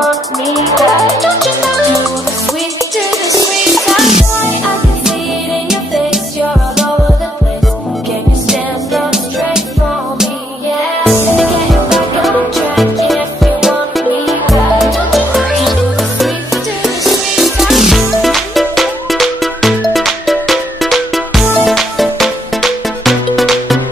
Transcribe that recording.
want me back.